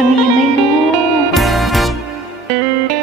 จะมีไหมเนา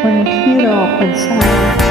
วันที่รอคนเศร้า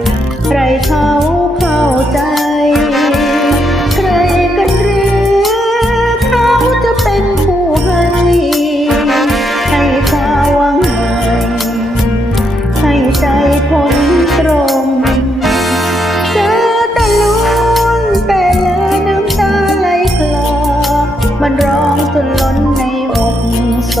โก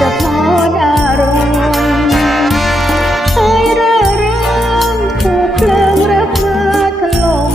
สะท้อนอารมณ์เคร่าเรงถูกเพลิงรักมาถล่ม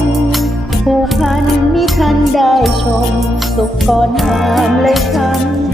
ผูกพันมิทันได้ชม สุขก่อนนอนเลยช้ำ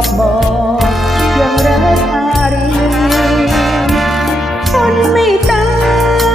อบบอกยังรักอารีคนไม่ตา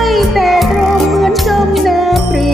ยแต่ตรงเหมือนจมนาปรี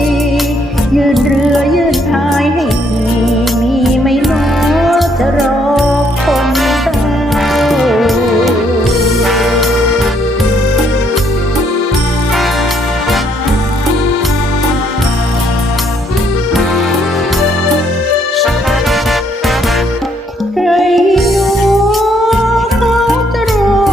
ยืนเรือ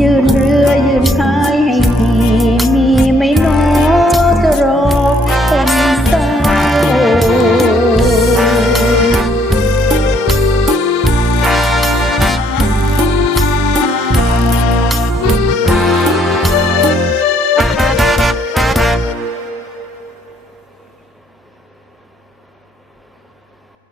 ยืนเรือยืนพา